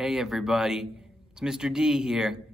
Hey everybody, it's Mr. D here.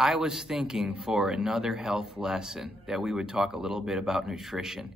I was thinking for another health lesson that we would talk a little bit about nutrition.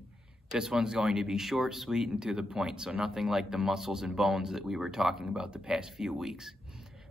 This one's going to be short, sweet, and to the point, so nothing like the muscles and bones that we were talking about the past few weeks.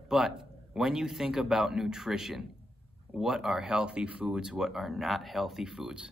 But when you think about nutrition, what are healthy foods, what are not healthy foods?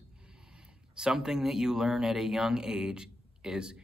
Something that you learn at a young age is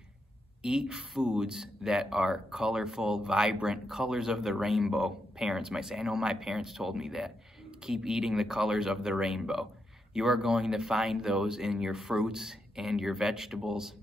eat foods that are colorful, vibrant, colors of the rainbow. Parents might say, I know my parents told me that. Keep eating the colors of the rainbow. You are going to find those in your fruits and your vegetables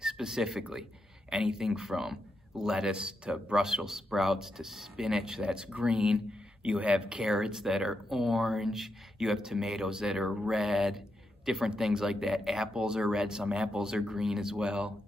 specifically. Anything from lettuce to Brussels sprouts to spinach that's green. You have carrots that are orange. You have tomatoes that are red. Different things like that. Apples are red. Some apples are green as well.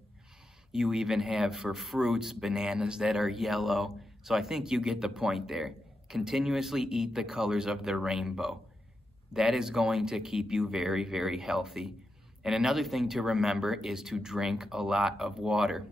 You even have for fruits, bananas that are yellow. So I think you get the point there. Continuously eat the colors of the rainbow. That is going to keep you very, very healthy. And another thing to remember is to drink a lot of water.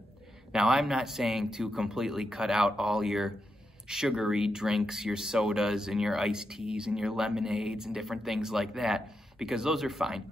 Now, I'm not saying to completely cut out all your sugary drinks, your sodas and your iced teas and your lemonades and different things like that, because those are fine.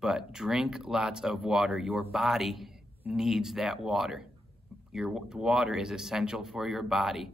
But drink lots of water. Your body needs that water. Your water is essential for your body.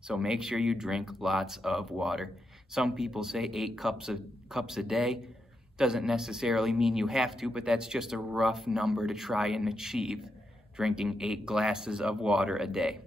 So make sure you drink lots of water. Some people say eight cups of cups a day. Doesn't necessarily mean you have to, but that's just a rough number to try and achieve, drinking eight glasses of water a day.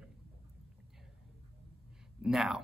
Now,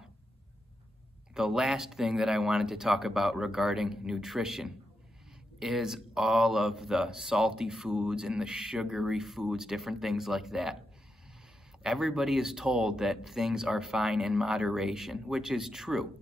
the last thing that I wanted to talk about regarding nutrition is all of the salty foods and the sugary foods, different things like that. Everybody is told that things are fine in moderation, which is true.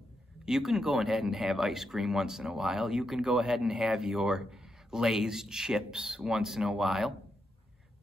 You can go ahead and have ice cream once in a while. You can go ahead and have your Lay's chips once in a while.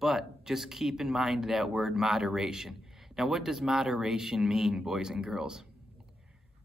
But just keep in mind that word moderation. Now, what does moderation mean, boys and girls?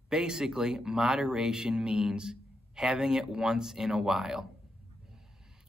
Basically, moderation means having it once in a while.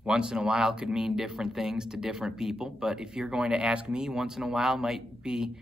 Once in a while could mean different things to different people, but if you're going to ask me, once in a while might be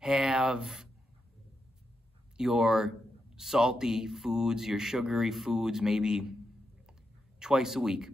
have your salty foods, your sugary foods, maybe twice a week.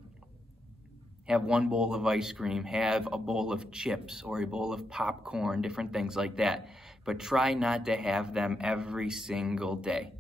Have one bowl of ice cream, have a bowl of chips or a bowl of popcorn, different things like that. But try not to have them every single day.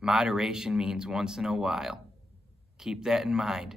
Moderation means once in a while. Keep that in mind.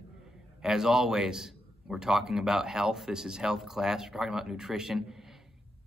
As always, we're talking about health. This is health class. We're talking about nutrition.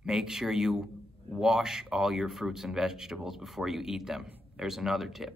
Make sure you wash all your fruits and vegetables before you eat them. There's another tip.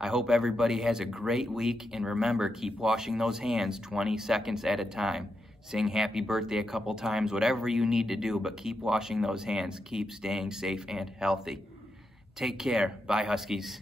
I hope everybody has a great week and remember, keep washing those hands 20 seconds at a time. Sing happy birthday a couple times, whatever you need to do, but keep washing those hands. Keep staying safe and healthy. Take care. Bye, Huskies.